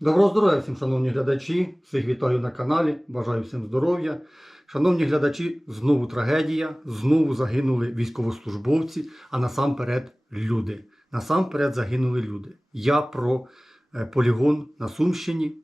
Доброго здоров'я всім, шановні глядачі. Всіх вітаю на каналі. Бажаю всім здоров'я. Шановні глядачі, знову трагедія. Знову загинули військовослужбовці, а насамперед люди. Насамперед загинули люди. Я про е, полігон на Сумщині,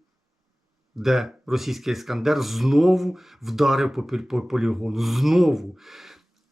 де російський іскандер знову вдарив по, полігону. Знову.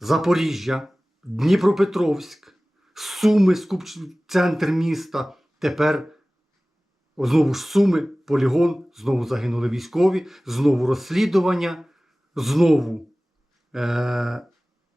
Запоріжжя, Дніпропетровськ, Суми, центр міста. Тепер Знову ж суми, полігон, знову загинули військові, знову розслідування, знову е-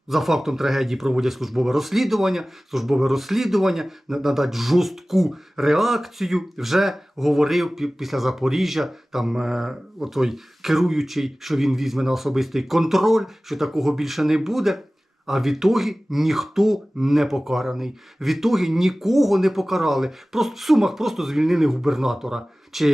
за фактом трагедії проводять службове розслідування, службове розслідування, на- надати жорстку реакцію. Вже говорив після Запоріжжя, там е- отой керуючий, що він візьме на особистий контроль, що такого більше не буде. А в ітогі ніхто не покараний. В ітогі нікого не покарали. Просто в Сумах просто звільнили губернатора чи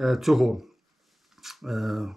е, цього е,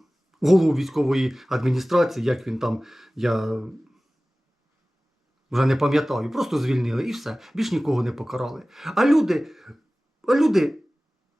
голову військової адміністрації, як він там, я вже не пам'ятаю, просто звільнили і все. Більш нікого не покарали. А люди, а люди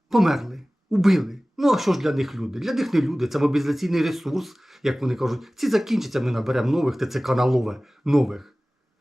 померли, убили. Ну а що ж для них люди? Для них не люди, це мобілізаційний ресурс, як вони кажуть. Ці закінчаться, ми наберемо нових ТЦК на лове, нових.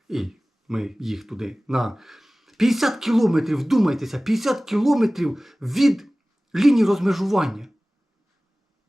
І ми їх туди на 50 кілометрів, вдумайтеся, 50 кілометрів від лінії розмежування.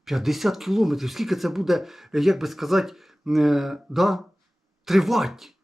50 кілометрів, скільки це буде, як би сказати, е, да, тривать.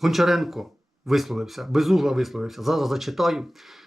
Гончаренко висловився, Безугла висловився. Зараз зачитаю.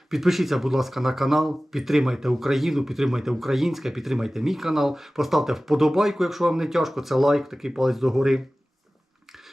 Підпишіться, будь ласка, на канал, підтримайте Україну, підтримайте українське, підтримайте мій канал, поставте вподобайку, якщо вам не тяжко, це лайк, такий палець догори.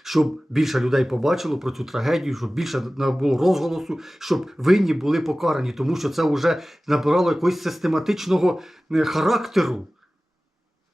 Щоб більше людей побачило про цю трагедію, щоб більше було розголосу, щоб винні були покарані, тому що це вже набирало якогось систематичного е, характеру.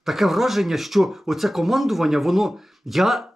Таке враження, що оце командування, воно. Я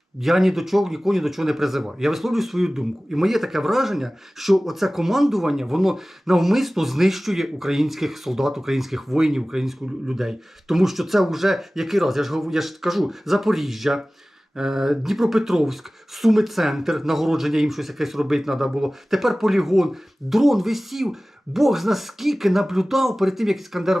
я ні до чого, нікого ні до чого не призиваю. Я висловлюю свою думку. І моє таке враження, що оце командування, воно навмисно знищує українських солдат, українських воїнів, українських людей. Тому що це вже який раз, я ж я ж кажу, Запоріжжя. е, Дніпропетровськ, Суми центр, нагородження їм щось якесь робити треба було. Тепер полігон, дрон висів, Бог зна скільки наблюдав перед тим, як Іскандер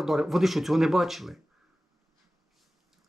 вдарив. Вони що, цього не бачили?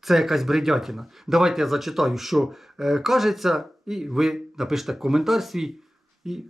Це якась бредятіна. Давайте я зачитаю, що е, кажеться, і ви напишете коментар свій і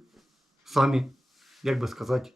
самі, як би сказати,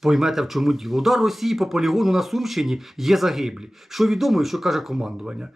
поймете, в чому діло. Удар Росії по полігону на Сумщині є загиблі. Що відомо і що каже командування.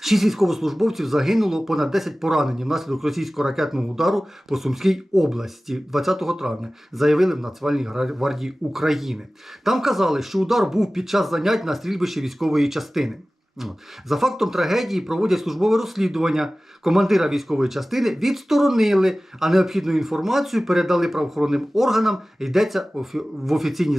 Шість військовослужбовців загинуло, понад 10 поранені внаслідок російського ракетного удару по Сумській області 20 травня, заявили в Національній гвардії України. Там казали, що удар був під час занять на стрільбищі військової частини. От. За фактом трагедії проводять службове розслідування. Командира військової частини відсторонили, а необхідну інформацію передали правоохоронним органам. Йдеться в офіційній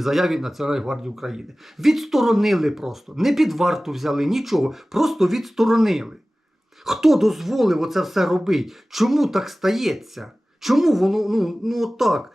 заяві Національної гвардії України. Відсторонили просто, не під варту взяли нічого, просто відсторонили. Хто дозволив оце все робити? Чому так стається? Чому воно ну, ну так?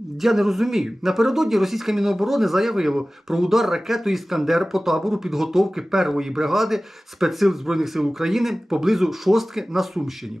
Я не розумію. Напередодні російське Міноборони заявило про удар ракетою Іскандер по табору підготовки першої бригади спецсил Збройних сил України поблизу Шостки на Сумщині.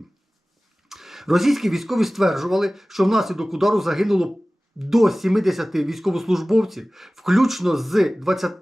Російські військові стверджували, що внаслідок удару загинуло до 70 військовослужбовців, включно з 20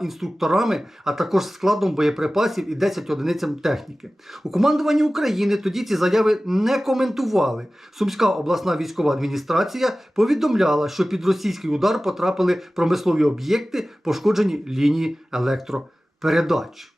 інструкторами, а також складом боєприпасів і 10 одиницям техніки. У командуванні України тоді ці заяви не коментували. Сумська обласна військова адміністрація повідомляла, що під російський удар потрапили промислові об'єкти, пошкоджені лінії електропередач.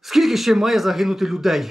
Скільки ще має загинути людей?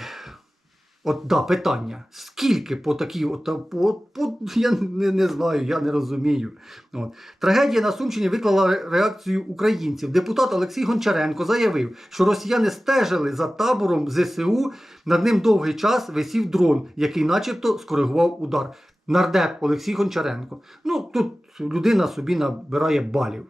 От да, питання. Скільки по такій, от, по, по, я не, не знаю, я не розумію. От. Трагедія на Сумщині виклала реакцію українців. Депутат Олексій Гончаренко заявив, що росіяни стежили за табором ЗСУ. Над ним довгий час висів дрон, який начебто скоригував удар. Нардеп Олексій Гончаренко. Ну, тут людина собі набирає балів.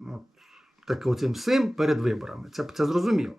От. Так оцим всім перед виборами. Це, це зрозуміло.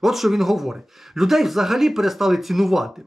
От що він говорить. Людей взагалі перестали цінувати.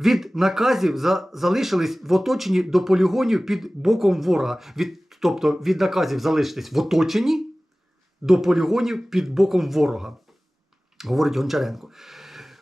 Від наказів за, залишились в оточенні до полігонів під боком ворога. Від, тобто від наказів залишитись в оточенні до полігонів під боком ворога, говорить Гончаренко.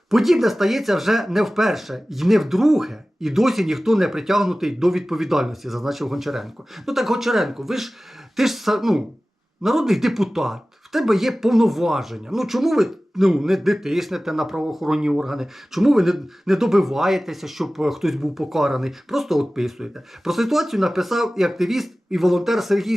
Подібне стається вже не вперше і не вдруге, і досі ніхто не притягнутий до відповідальності, зазначив Гончаренко. Ну так, Гончаренко, ви ж Ти ж ну, народний депутат, в тебе є повноваження. Ну чому ви ну, не тиснете на правоохоронні органи? Чому ви не, не добиваєтеся, щоб е, хтось був покараний? Просто відписуєте. Про ситуацію написав і активіст, і волонтер Сергій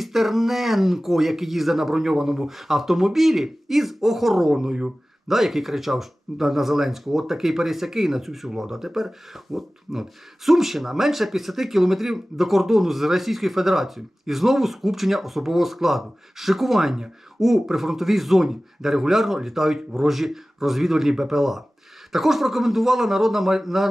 Стерненко, який їздить на броньованому автомобілі із охороною. Да, який кричав на, на Зеленського, от такий пересякий на цю всю владу. А тепер от, от. Сумщина менше 50 кілометрів до кордону з Російською Федерацією. І знову скупчення особового складу, шикування у прифронтовій зоні, де регулярно літають ворожі розвідувальні БПЛА. Також прокоментувала народна, на-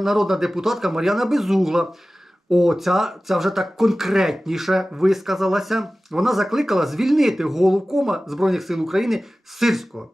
народна депутатка Мар'яна Безугла. О, ця, вже так конкретніше висказалася. Вона закликала звільнити головкома Збройних сил України Сирського.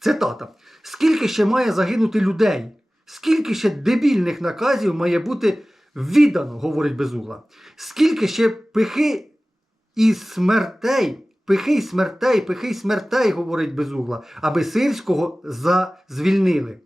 Цитата: Скільки ще має загинути людей? Скільки ще дебільних наказів має бути віддано, говорить Безугла. Скільки ще пихи і смертей, пихи й смертей, пихи й смертей, говорить Безугла, аби Сирського за... звільнили.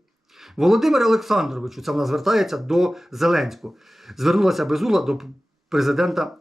Володимир Олександровичу, це вона звертається до Зеленського. Звернулася Безугла до президента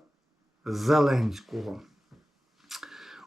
Зеленського.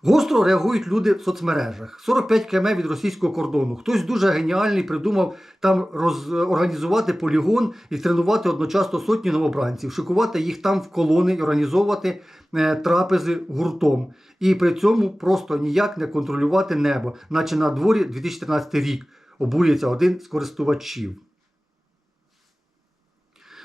Гостро реагують люди в соцмережах. 45 км від російського кордону. Хтось дуже геніальний придумав там організувати полігон і тренувати одночасно сотні новобранців, шикувати їх там в колони і організовувати е, трапези гуртом. І при цьому просто ніяк не контролювати небо, наче на дворі 2013 рік обурюється один з користувачів.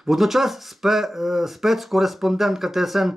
Водночас е, спецкореспондентка ТСН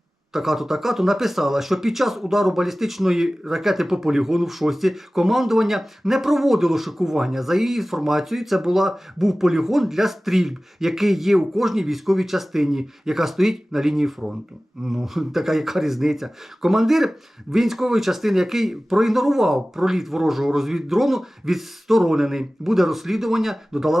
така-то така-то написала, що під час удару балістичної ракети по полігону в шості командування не проводило шикування. За її інформацією, це була, був полігон для стрільб, який є у кожній військовій частині, яка стоїть на лінії фронту. Ну, така яка різниця. Командир військової частини, який проігнорував проліт ворожого розвіддрону, відсторонений. Буде розслідування, додала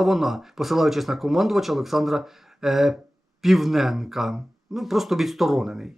вона, посилаючись на командувача Олександра е, Півненка. Ну, просто відсторонений.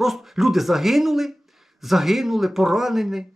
Просто люди загинули, загинули, поранені,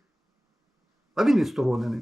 а він відсторонений.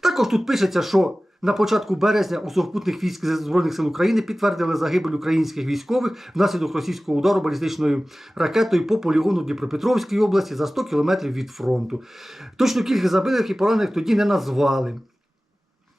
Також тут пишеться, що на початку березня у сухопутних військ Збройних сил України підтвердили загибель українських військових внаслідок російського удару балістичною ракетою по полігону Дніпропетровської області за 100 кілометрів від фронту. Точну кількість забитих і поранених тоді не назвали.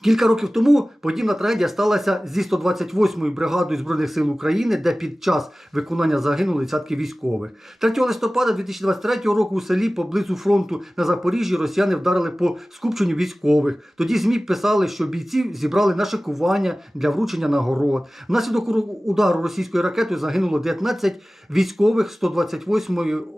Кілька років тому подібна трагедія сталася зі 128-ю бригадою Збройних сил України, де під час виконання загинули десятки військових. 3 листопада 2023 року у селі поблизу фронту на Запоріжжі росіяни вдарили по скупченню військових. Тоді ЗМІ писали, що бійців зібрали на шикування для вручення нагород. Внаслідок удару російською ракетою загинуло 19 військових 128-ї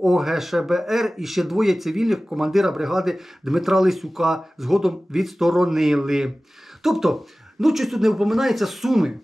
ОГШБР і ще двоє цивільних командира бригади Дмитра Лисюка згодом відсторонили. Тобто, ну щось тут не упоминається Суми,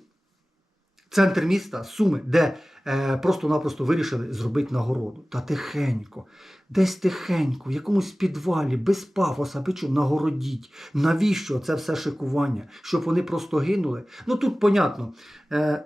центр міста, Суми, де е, просто-напросто вирішили зробити нагороду. Та тихенько, десь тихенько, в якомусь підвалі, без пафоса, печу, нагородіть. Навіщо це все шикування? Щоб вони просто гинули? Ну тут понятно. Е,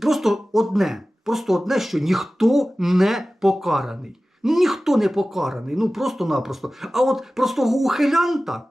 просто одне, просто одне, що ніхто не покараний. Ніхто не покараний, ну просто-напросто. А от простого ухилянта.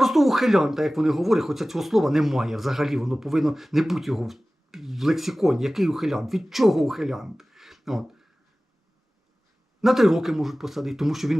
Просто ухилянта, як вони говорять, хоча цього слова немає взагалі, воно повинно не бути його в, в лексиконі. Який ухилянт? Від чого ухилянт? От. На три роки можуть посадити, тому що він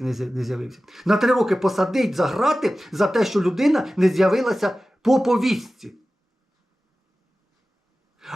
не з'я- не з'явився. На три роки посадить за грати за те, що людина не з'явилася по повістці.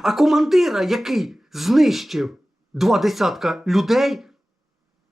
А командира, який знищив два десятка людей,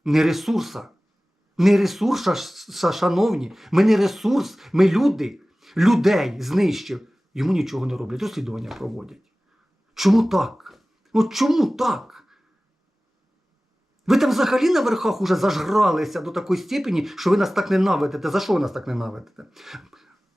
не ресурса. Не ресурса, ш- шановні. Ми не ресурс, ми люди. Людей знищив. Йому нічого не роблять, розслідування проводять. Чому так? Ну чому так? Ви там взагалі на верхах уже зажралися до такої степені, що ви нас так ненавидите. За що ви нас так ненавидите?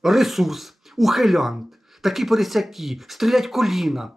Ресурс, ухилянт, такі пересякі, стрілять коліна,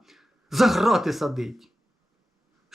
заграти садить.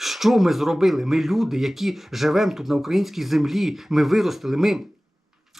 Що ми зробили? Ми люди, які живемо тут на українській землі, ми виростили, ми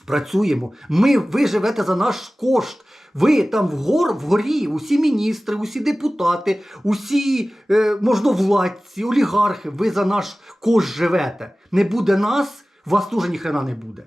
працюємо. Ми, ви живете за наш кошт. Ви там вгор, вгорі, усі міністри, усі депутати, усі е, можновладці, олігархи, ви за наш кошт живете. Не буде нас, вас теж ніхрена не буде.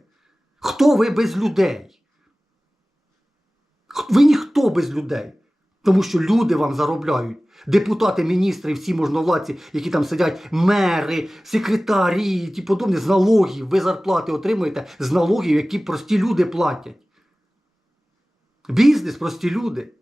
Хто ви без людей? Ви ніхто без людей. Тому що люди вам заробляють. Депутати, міністри, всі можновладці, які там сидять, мери, секретарі і ті подобні, з налогів. Ви зарплати отримуєте з налогів, які прості люди платять. Бізнес, прості люди.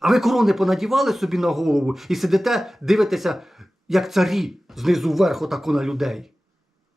А ви корони понадівали собі на голову і сидите, дивитеся, як царі знизу вверх отако на людей.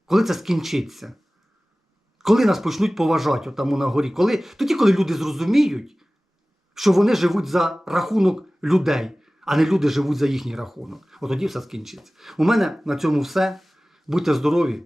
Коли це скінчиться? Коли нас почнуть поважати отаму на горі? Коли? Тоді, коли люди зрозуміють, що вони живуть за рахунок людей, а не люди живуть за їхній рахунок. От тоді все скінчиться. У мене на цьому все. Будьте здорові.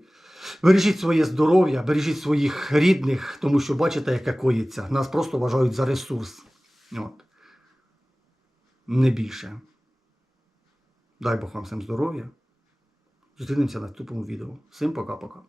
Бережіть своє здоров'я, бережіть своїх рідних, тому що бачите, яке коїться. Нас просто вважають за ресурс. От. Не більше. Дай Бог вам всім здоров'я. Зустрінемося на наступному відео. Всім пока-пока.